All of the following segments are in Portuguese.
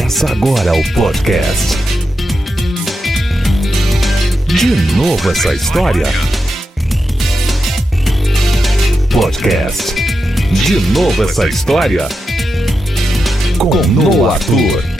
Começa agora o podcast. De novo essa história? Podcast. De novo essa história? Com Noah Arthur.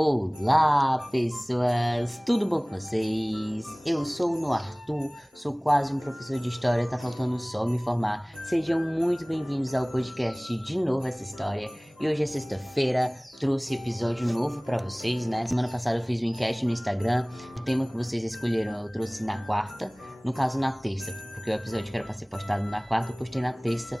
Olá pessoas, tudo bom com vocês? Eu sou o Noah Arthur, sou quase um professor de história, tá faltando só me formar. Sejam muito bem-vindos ao podcast De Novo Essa História. E hoje é sexta-feira, trouxe episódio novo para vocês, né? Semana passada eu fiz uma enquete no Instagram, o tema que vocês escolheram eu trouxe na quarta, no caso na terça, porque o episódio que era pra ser postado na quarta eu postei na terça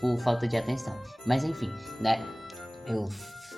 por falta de atenção. Mas enfim, né? Eu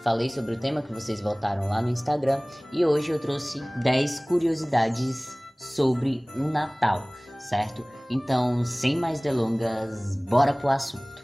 falei sobre o tema que vocês votaram lá no Instagram e hoje eu trouxe 10 curiosidades sobre o Natal, certo? Então, sem mais delongas, bora pro assunto.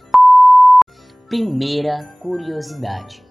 Primeira curiosidade.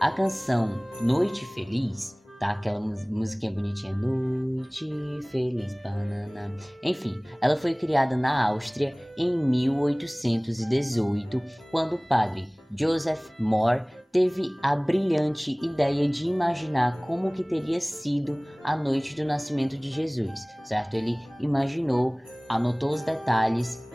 A canção Noite Feliz, tá? Aquela musiquinha bonitinha, Noite Feliz, banana. Enfim, ela foi criada na Áustria em 1818, quando o padre Joseph Moore teve a brilhante ideia de imaginar como que teria sido a noite do nascimento de Jesus, certo? Ele imaginou, anotou os detalhes,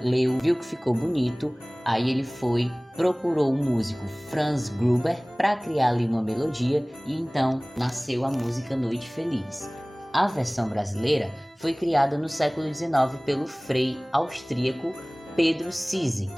leu, viu que ficou bonito, aí ele foi, procurou o músico Franz Gruber para criar ali uma melodia e então nasceu a música Noite Feliz. A versão brasileira foi criada no século XIX pelo frei austríaco Pedro Sizing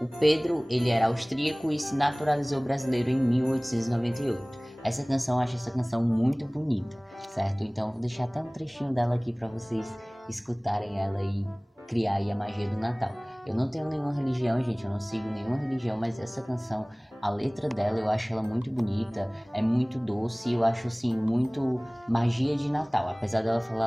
o Pedro, ele era austríaco e se naturalizou brasileiro em 1898. Essa canção, eu acho essa canção muito bonita, certo? Então vou deixar até um trechinho dela aqui para vocês escutarem ela e criar aí a magia do Natal. Eu não tenho nenhuma religião, gente, eu não sigo nenhuma religião, mas essa canção, a letra dela, eu acho ela muito bonita, é muito doce, eu acho assim muito magia de Natal. Apesar dela falar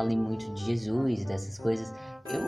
ali muito de Jesus, dessas coisas, eu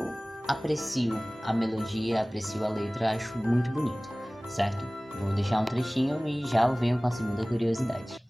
aprecio a melodia, aprecio a letra, acho muito bonito, certo? Vou deixar um trechinho e já venho com a segunda curiosidade.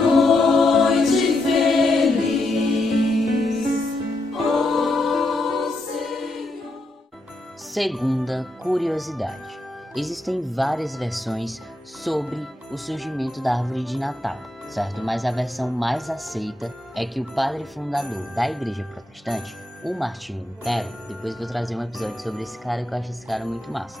Segunda curiosidade. Existem várias versões sobre o surgimento da árvore de Natal certo? Mas a versão mais aceita é que o padre fundador da igreja protestante, o Martinho Lutero, depois vou trazer um episódio sobre esse cara que eu acho esse cara muito massa.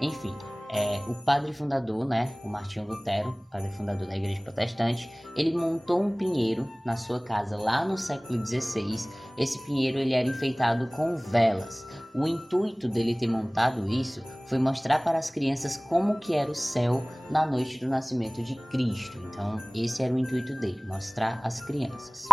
Enfim, é, o padre fundador, né, o Martinho Lutero, padre fundador da igreja protestante, ele montou um pinheiro na sua casa lá no século XVI. Esse pinheiro ele era enfeitado com velas. O intuito dele ter montado isso foi mostrar para as crianças como que era o céu na noite do nascimento de Cristo. Então, esse era o intuito dele, mostrar às crianças.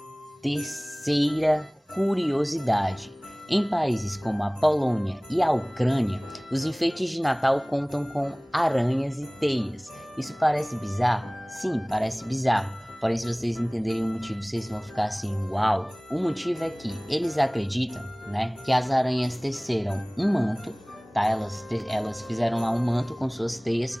Terceira curiosidade. Em países como a Polônia e a Ucrânia, os enfeites de Natal contam com aranhas e teias. Isso parece bizarro? Sim, parece bizarro. Porém, se vocês entenderem o motivo, vocês vão ficar assim, uau! O motivo é que eles acreditam, né, que as aranhas teceram um manto, tá? Elas, elas fizeram lá um manto com suas teias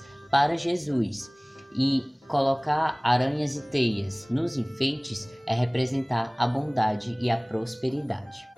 para Jesus. E colocar aranhas e teias nos enfeites é representar a bondade e a prosperidade.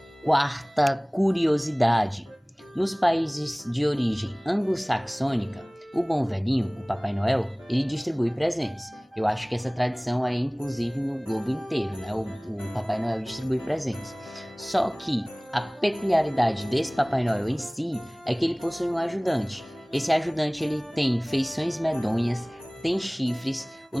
Quarta curiosidade: nos países de origem anglo-saxônica, o bom velhinho, o Papai Noel, ele distribui presentes. Eu acho que essa tradição é inclusive no globo inteiro, né? O, o Papai Noel distribui presentes. Só que a peculiaridade desse Papai Noel em si é que ele possui um ajudante. Esse ajudante ele tem feições medonhas, tem chifres, o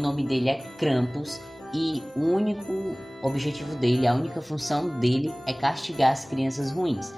nome dele é Krampus e o único objetivo dele, a única função dele é castigar as crianças ruins.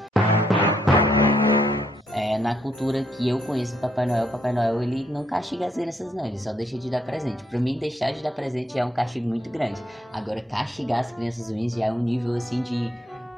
É, na cultura que eu conheço do Papai Noel, Papai Noel ele não castiga as crianças não, ele só deixa de dar presente. Para mim, deixar de dar presente é um castigo muito grande. Agora, castigar as crianças ruins já é um nível assim de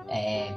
é,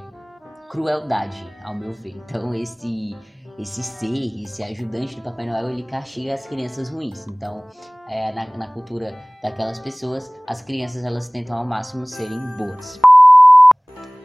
crueldade, ao meu ver. Então, esse esse ser, esse ajudante do Papai Noel, ele castiga as crianças ruins. Então, é, na, na cultura daquelas pessoas, as crianças elas tentam ao máximo serem boas.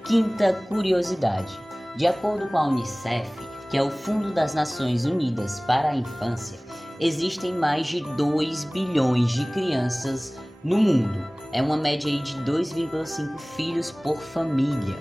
Quinta curiosidade: de acordo com a Unicef, que é o Fundo das Nações Unidas para a Infância, existem mais de 2 bilhões de crianças no mundo. É uma média de 2,5 filhos por família.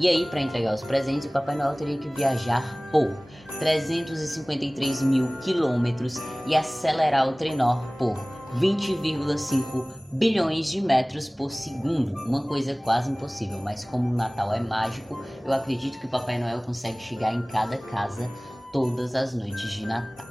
E aí, para entregar os presentes, o Papai Noel teria que viajar por 353 mil quilômetros e acelerar o trenó por 20,5 bilhões de metros por segundo. Uma coisa quase impossível, mas como o Natal é mágico, eu acredito que o Papai Noel consegue chegar em cada casa todas as noites de Natal,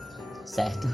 certo?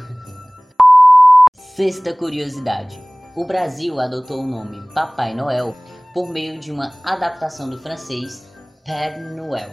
Sexta curiosidade: o Brasil adotou o nome Papai Noel por meio de uma adaptação do francês Père Noël,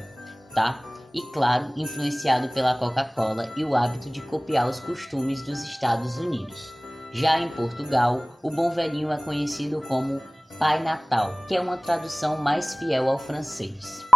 tá? E claro, influenciado pela Coca-Cola e o hábito de copiar os costumes dos Estados Unidos. Já em Portugal, o bom velhinho é conhecido como Pai Natal, que é uma tradução mais fiel ao francês.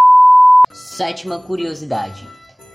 Sétima curiosidade: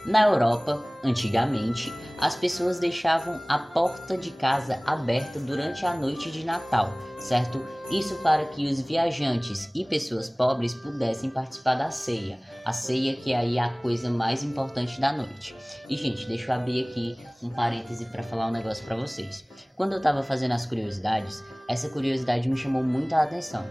na Europa, antigamente, as pessoas deixavam a porta de casa aberta durante a noite de Natal, certo? Isso para que os viajantes e pessoas pobres pudessem participar da ceia. A ceia que aí é a coisa mais importante da noite. E gente, deixa eu abrir aqui um parêntese para falar um negócio para vocês. Quando eu tava fazendo as curiosidades, essa curiosidade me chamou muita atenção,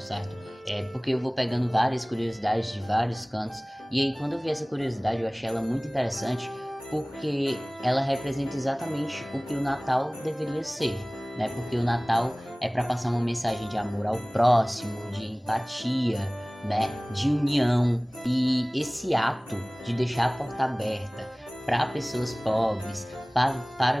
certo? É porque eu vou pegando várias curiosidades de vários cantos e aí quando eu vi essa curiosidade, eu achei ela muito interessante porque ela representa exatamente o que o Natal deveria ser, né? Porque o Natal é para passar uma mensagem de amor ao próximo, de empatia, né? De união e esse ato de deixar a porta aberta para pessoas pobres, para, para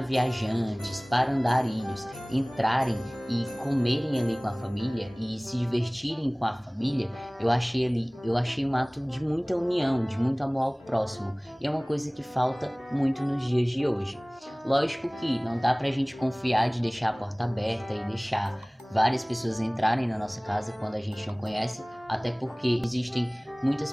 viajantes, para andarilhos entrarem e comerem ali com a família e se divertirem com a família, eu achei ali, eu achei um ato de muita união, de muito amor ao próximo. E é uma coisa que falta muito nos dias de hoje. Lógico que não dá pra gente confiar de deixar a porta aberta e deixar várias pessoas entrarem na nossa casa quando a gente não conhece, até porque existem muitas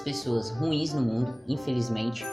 pessoas ruins no mundo, infelizmente,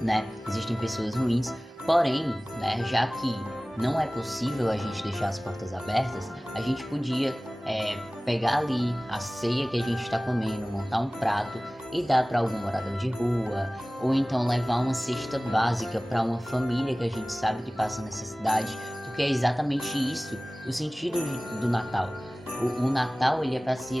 né? Existem pessoas ruins, Porém, né, já que não é possível a gente deixar as portas abertas, a gente podia é, pegar ali a ceia que a gente está comendo, montar um prato e dar para algum morador de rua, ou então levar uma cesta básica para uma família que a gente sabe que passa necessidade, porque é exatamente isso o sentido do Natal. O, o, Natal ele é para ser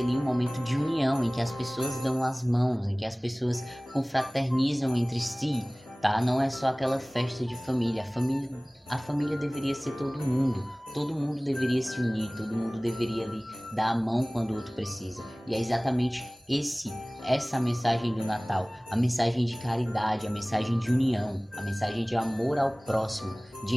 ali um momento de união em que as pessoas dão as mãos, em que as pessoas confraternizam entre si, tá? Não é só aquela festa de família. A família, a família deveria ser todo mundo. Todo mundo deveria se unir, todo mundo deveria ali dar a mão quando o outro precisa. E é exatamente esse essa mensagem do Natal, a mensagem de caridade, a mensagem de união, a mensagem de amor ao próximo, de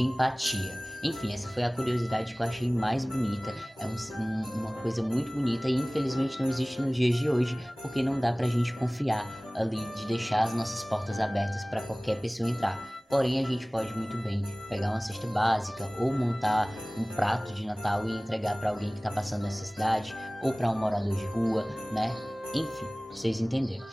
empatia. Enfim, essa foi a curiosidade que eu achei mais bonita. É um, um, uma coisa muito bonita e infelizmente não existe nos dias de hoje, porque não dá pra gente confiar ali de deixar as nossas portas abertas para qualquer pessoa entrar. Porém, a gente pode muito bem pegar uma cesta básica ou montar um prato de Natal e entregar para alguém que está passando necessidade ou para um morador de rua, né? Enfim, vocês entenderam.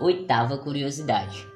Oitava curiosidade.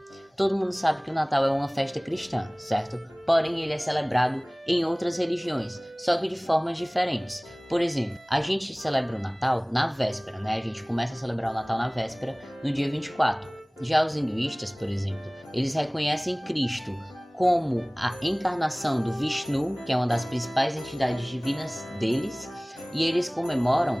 Todo mundo sabe que o Natal é uma festa cristã, certo? Porém, ele é celebrado em outras religiões, só que de formas diferentes. Por exemplo, a gente celebra o Natal na véspera, né? A gente começa a celebrar o Natal na véspera, no dia 24. Já os hinduístas, por exemplo, eles reconhecem Cristo como a encarnação do Vishnu, que é uma das principais entidades divinas deles, e eles comemoram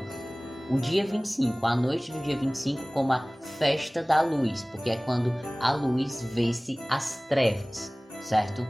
o dia 25, a noite do dia 25, como a festa da luz, porque é quando a luz vence as trevas, certo?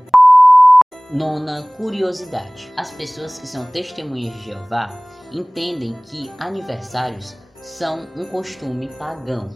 Nona curiosidade: as pessoas que são testemunhas de Jeová entendem que aniversários são um costume pagão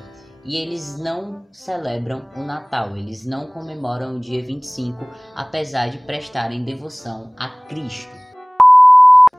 e eles não celebram o Natal, eles não comemoram o dia 25, apesar de prestarem devoção a Cristo,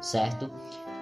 certo?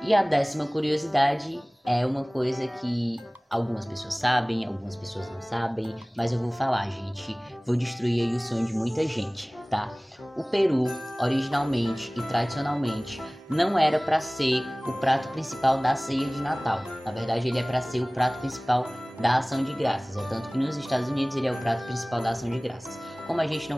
E a décima curiosidade é uma coisa que algumas pessoas sabem, algumas pessoas não sabem, mas eu vou falar, gente. Vou destruir aí o sonho de muita gente, tá? O peru, originalmente e tradicionalmente, não era para ser o prato principal da ceia de Natal. Na verdade, ele é para ser o prato principal da ação de graças. É tanto que nos Estados Unidos ele é o prato principal da ação de graças. Como a gente não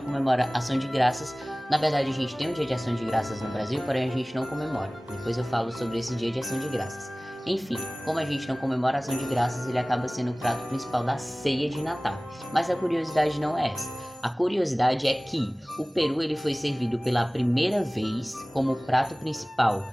comemora ação de graças, na verdade a gente tem um dia de ação de graças no Brasil, porém a gente não comemora. Depois eu falo sobre esse dia de ação de graças. Enfim, como a gente não comemora ação de graças, ele acaba sendo o prato principal da ceia de Natal. Mas a curiosidade não é essa. A curiosidade é que o peru ele foi servido pela primeira vez como prato principal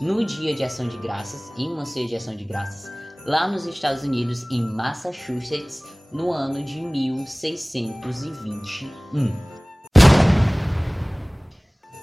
no dia de ação de graças, em uma ceia de ação de graças, lá nos Estados Unidos, em Massachusetts, no ano de 1621.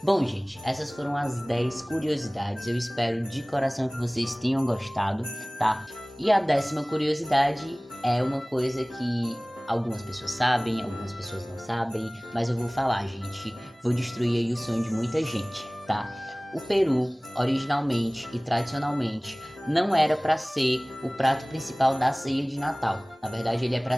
Bom, gente, essas foram as 10 curiosidades. Eu espero de coração que vocês tenham gostado, tá? E a décima curiosidade é uma coisa que algumas pessoas sabem, algumas pessoas não sabem, mas eu vou falar, gente. Vou destruir aí o sonho de muita gente, tá? O peru, originalmente e tradicionalmente, não era para ser o prato principal da ceia de Natal. Na verdade, ele é para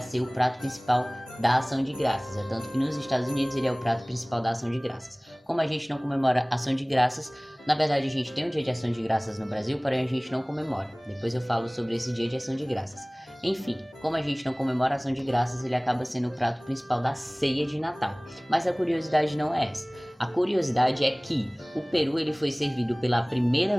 ser o prato principal da ação de graças. É tanto que nos Estados Unidos ele é o prato principal da ação de graças. Como a gente não comemora ação de graças, na verdade a gente tem um dia de ação de graças no Brasil, porém a gente não comemora. Depois eu falo sobre esse dia de ação de graças. Enfim, como a gente não comemora ação de graças, ele acaba sendo o prato principal da ceia de Natal. Mas a curiosidade não é essa. A curiosidade é que o peru ele foi servido pela primeira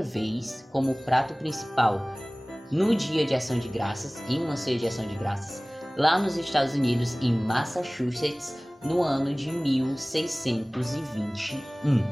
vez como prato principal no dia de ação de graças, em uma ceia de ação de graças, lá nos Estados Unidos, em Massachusetts, no ano de 1621.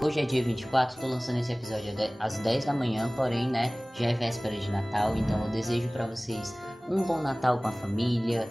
Hoje é dia 24, tô lançando esse episódio às 10 da manhã, porém, né, já é véspera de Natal, então eu desejo para vocês um bom Natal com a família,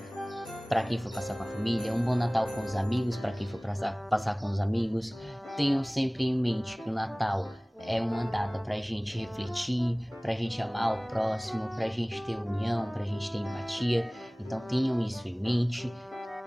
para quem for passar com a família, um bom Natal com os amigos, para quem for passar, passar com os amigos. Tenham sempre em mente que o Natal é uma data pra gente refletir, pra gente amar o próximo, pra gente ter união, pra gente ter empatia. Então tenham isso em mente.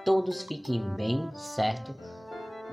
Todos fiquem bem, certo?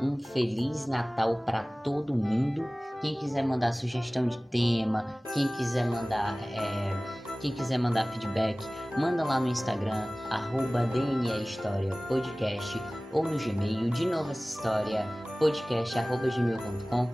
Um feliz Natal para todo mundo. Quem quiser mandar sugestão de tema, quem quiser mandar é, quem quiser mandar feedback, manda lá no Instagram, arroba DNA História Podcast ou no Gmail, de novo essa história, podcast arroba gmail.com.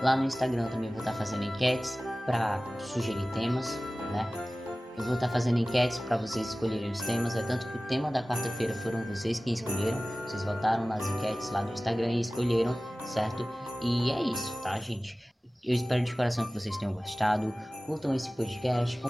Lá no Instagram também vou estar fazendo enquetes para sugerir temas, né? Eu vou estar fazendo enquetes para vocês escolherem os temas. É tanto que o tema da quarta-feira foram vocês quem escolheram. Vocês votaram nas enquetes lá do Instagram e escolheram, certo? E é isso, tá, gente? Eu espero de coração que vocês tenham gostado. Curtam esse podcast.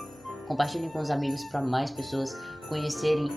Compartilhem com os amigos para mais pessoas conhecerem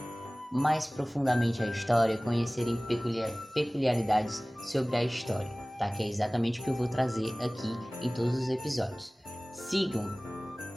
mais profundamente a história, conhecerem peculiar, peculiaridades sobre a história, tá? Que é exatamente o que eu vou trazer aqui em todos os episódios. Sigam,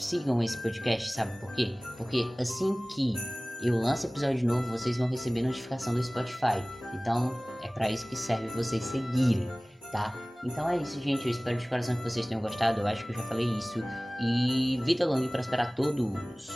sigam esse podcast, sabe por quê? Porque assim que eu lanço episódio novo, vocês vão receber notificação do Spotify. Então é para isso que serve vocês seguirem, tá? Então é isso, gente. Eu espero de coração que vocês tenham gostado. Eu acho que eu já falei isso. E vida longa e prosperar todos.